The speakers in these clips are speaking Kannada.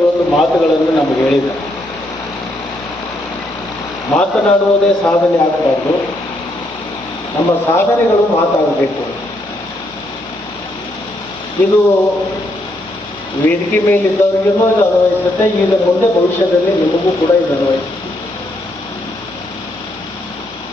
ಕೆಲವೊಂದು ಮಾತುಗಳನ್ನು ನಮಗೆ ಹೇಳಿದ್ದಾರೆ ಮಾತನಾಡುವುದೇ ಸಾಧನೆ ಆಗಬಾರ್ದು. ನಮ್ಮ ಸಾಧನೆಗಳು ಮಾತಾಡಬೇಕು. ಇದು ವೇದಿಕೆ ಮೇಲಿದ್ದವರಿಗೂ ಇದು ಅನ್ವಯಿಸುತ್ತೆ ಈಗ ಮುಂದೆ ಭವಿಷ್ಯದಲ್ಲಿ ನಿಮಗೂ ಕೂಡ ಇದು ಅನ್ವಯಿಸುತ್ತೆ.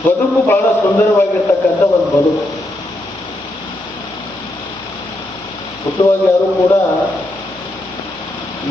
ಬದುಕು ಬಹಳ ಸುಂದರವಾಗಿರ್ತಕ್ಕಂಥ ಒಂದು ಬದುಕು. ಹುಟ್ಟುವಾಗ ಯಾರು ಕೂಡ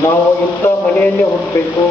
ನಾವು ಇಂಥ ಮನೆಯಲ್ಲೇ ಹುಟ್ಟಬೇಕು.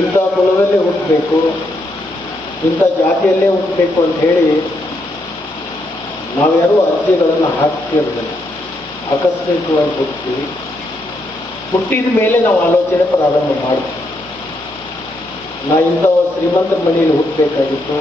ಇಂಥ ಕುಲದಲ್ಲೇ ಹುಟ್ಟಬೇಕು. ಇಂಥ ಜಾತಿಯಲ್ಲೇ ಹುಟ್ಟಬೇಕು ಅಂತ ಹೇಳಿ ನಾವ್ಯಾರು ಅರ್ಜಿಗಳನ್ನು ಹಾಕ್ತಿರಲಿಲ್ಲ. ಆಕಸ್ಮಿಕವಾಗಿ ಹುಟ್ಟಿ, ಹುಟ್ಟಿದ ಮೇಲೆ ನಾವು ಆಲೋಚನೆ ಪ್ರಾರಂಭ ಮಾಡ್ತೀವಿ. ನಾ ಇಂಥ ಶ್ರೀಮಂತರ ಮನೆಯಲ್ಲಿ ಹುಟ್ಟಬೇಕಾಗಿತ್ತು,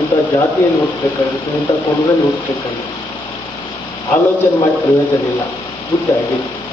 ಇಂಥ ಜಾತಿಯಲ್ಲಿ ಹುಟ್ಟಬೇಕಾಗಿತ್ತು, ಇಂಥ ಕುಲದಲ್ಲಿ ಹುಟ್ಟಬೇಕಾಗಿತ್ತು. ಆಲೋಚನೆ ಮಾಡಿ ಪ್ರಯೋಜನ ಇಲ್ಲ. ಹುಟ್ಟಿ ಆಗಿತ್ತು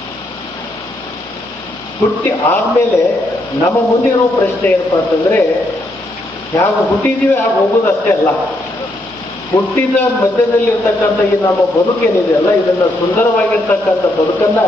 ಹುಟ್ಟಿ ಆದ್ಮೇಲೆ ನಮ್ಮ ಮುಂದಿರೋ ಪ್ರಶ್ನೆ ಏನಪ್ಪ ಅಂತಂದ್ರೆ ಯಾವ ಹುಟ್ಟಿದೀವಿ ಹಾಗೆ ಹೋಗೋದಷ್ಟೇ ಅಲ್ಲ. ಹುಟ್ಟಿದ ಮಧ್ಯದಲ್ಲಿ ಇರ್ತಕ್ಕಂಥ ಈ ನಮ್ಮ ಬದುಕೇನಿದೆಯಲ್ಲ ಇದನ್ನ ಸುಂದರವಾಗಿರ್ತಕ್ಕಂಥ ಬದುಕನ್ನ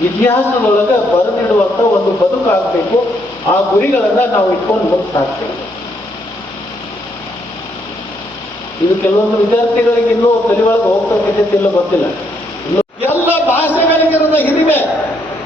ಇತಿಹಾಸದೊಳಗೆ ಬರೆದಿಡುವಂತ ಒಂದು ಬದುಕು ಆಗ್ಬೇಕು. ಆ ಗುರಿಗಳನ್ನ ನಾವು ಇಟ್ಕೊಂಡು ಮುಂದೆ ಸಾಕ್ತೇವೆ. ಇದು ಕೆಲವೊಂದು ವಿದ್ಯಾರ್ಥಿಗಳಿಗೆ ಇನ್ನೂ ತಲೆ ಒಳಗೆ ಹೋಗ್ತಕ್ಕಂಥದ್ದಿಲ್ಲ ಗೊತ್ತಿಲ್ಲ ಇನ್ನು ಎಲ್ಲ ಭಾಷೆಗಳಿಗಿರದ ಹಿರಿಮೆ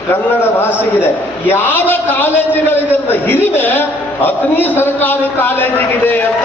ಕನ್ನಡ ಭಾಷೆಗಿದೆ. ಯಾವ ಅಂತ ಹಿರಿಮೆ ಅಗ್ನಿ ಸರ್ಕಾರಿ ಕಾಲೇಜಿಗಿದೆ ಅಂತ.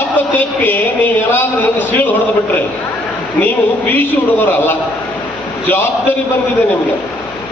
ಅಂತ ತೆಪ್ಪಿ ನೀವೇನಾದ್ರೂ ಸೀಳು ಹೊಡೆದು ಬಿಟ್ರೆ. ನೀವು ಪಿ ಸಿ ಹುಡುಗರಲ್ಲ. ಜವಾಬ್ದಾರಿ ಬಂದಿದೆ ನಿಮಗೆ.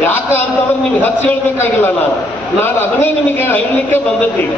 ಯಾಕ ಅಂತಂದ್ರೆ ನಿಮ್ಗೆ ಹಚ್ಚಿ ಹೇಳ್ಬೇಕಾಗಿಲ್ಲ ನಾನು. ನಾನು ಅದನ್ನೇ ನಿಮಗೆ ಹೇಳಲಿಕ್ಕೆ ಬಂದದ್ದೀಗ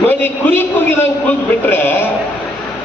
ನೋಡಿ, ಕುರಿ ಕುಗಿದಂಗೆ ಕೂಗಿ ಬಿಟ್ರೆ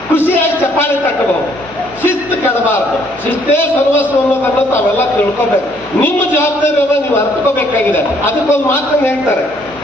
ಖುಷಿಯಾಗಿ ಚಪ್ಪಾಳೆ ತಟ್ಟಬಹುದು. ಶಿಸ್ತು ಕೆಡಬಾರದು ಶಿಸ್ತೇ ಸರ್ವಸ್ವ ಅನ್ನೋದನ್ನ ತಾವೆಲ್ಲ ತಿಳ್ಕೊಬೇಕು. ನಿಮ್ಮ ಜವಾಬ್ದಾರಿಯನ್ನ ನೀವು ಅರ್ಥಕೋಬೇಕಾಗಿದೆ ಅದಕ್ಕೊಂದು ಮಾತ್ರ ಹೇಳ್ತಾರೆ.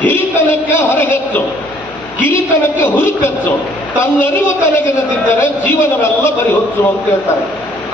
ಹಿರಿತನಕ್ಕೆ ಹೊರಗೆಚ್ಚು ಕಿರಿತನಕ್ಕೆ ಹುರುಕಚ್ಚು ತನ್ನರಿವು ತನಗಿರದಿದ್ದರೆ ಜೀವನವೆಲ್ಲ ಬರಿ ಹೊಚ್ಚು ಅಂತ ಹೇಳ್ತಾರೆ.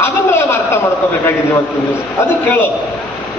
ಅದನ್ನ ನಾವು ಅರ್ಥ ಮಾಡ್ಕೋಬೇಕಾಗಿದೆ ಇವತ್ತಿನ ದಿವಸ. ಅದಕ್ಕೆ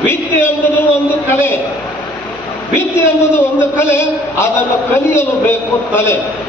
ವಿದ್ಯೆ ಎಂಬುದು ಒಂದು ಕಲೆ. ವಿದ್ಯೆ ಎಂಬುದು ಒಂದು ಕಲೆ. ಅದನ್ನು ಕಲಿಯಲು ಬೇಕು ತಲೆ.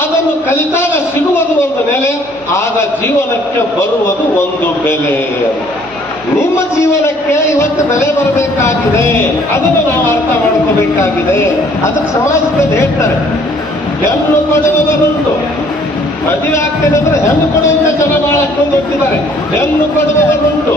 ಅದನ್ನು ಕಲಿತಾಗ ಸಿಗುವುದು ಒಂದು ನೆಲೆ, ಆಗ ಜೀವನಕ್ಕೆ ಬರುವುದು ಒಂದು ಬೆಲೆ. ನಿಮ್ಮ ಜೀವನಕ್ಕೆ ಇವತ್ತು ಬೆಲೆ ಬರಬೇಕಾಗಿದೆ. ಅದನ್ನು ನಾವು ಅರ್ಥ ಮಾಡ್ಕೋಬೇಕಾಗಿದೆ. ಅದಕ್ಕೆ ಸಮಾಜದಲ್ಲಿ ಹೇಳ್ತಾರೆ, ಹೆಣ್ಣು ಕೊಡುವವರುಂಟು ಮದುವೆ ಆಗ್ತದೆ ಅಂದ್ರೆ ಹೆಣ್ಣು ಕೊಡುವಂತ ಜನ ಬಹಳ ಹೋಗ್ತಿದ್ದಾರೆ ಹೆಣ್ಣು ಕೊಡುವವರುಂಟು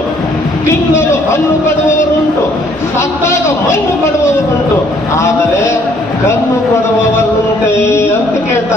ತಿನ್ನಲು ಹಣ್ಣು ಕೊಡುವವರುಂಟು ಸತ್ತಾಗ ಮಣ್ಣು ಕೊಡುವವರುಂಟು ಆದರೆ ಕಣ್ಣು ಕೊಡುವವರುಂಟೆ ಅಂತ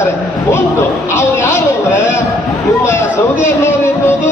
ಒಂದು, ಅವ್ರು ಯಾರು ಅಂದ್ರೆ ನಿಮ್ಮ ಸೌದಿಯನ್ನವರು ಇರ್ಬೋದು,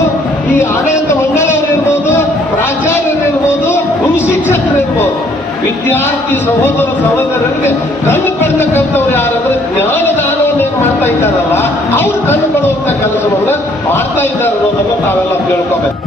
ಈ ಆಡಳಿತ ಮಂಗಳವ್ರು ಇರ್ಬೋದು, ಪ್ರಾಚಾರ್ಯರು ಇರ್ಬೋದು ಭೂಮಿ ಶಿಕ್ಷಕರು ಇರ್ಬೋದು. ವಿದ್ಯಾರ್ಥಿ ಸಹೋದರ ಸಹೋದರರಿಗೆ ಕಣ್ಣು ಪಡ್ತಕ್ಕಂಥವ್ರು ಯಾರಂದ್ರೆ ಜ್ಞಾನದಾನವನ್ನು ಏನ್ ಮಾಡ್ತಾ ಇದ್ದಾರಲ್ಲ, ಅವ್ರು ಕಣ್ಣು ಕೊಡುವಂತ ಕೆಲಸವನ್ನ ಮಾಡ್ತಾ ಇದ್ದಾರೆ ಅನ್ನೋದನ್ನು ತಾವೆಲ್ಲ ತಿಳ್ಕೊಬೇಕು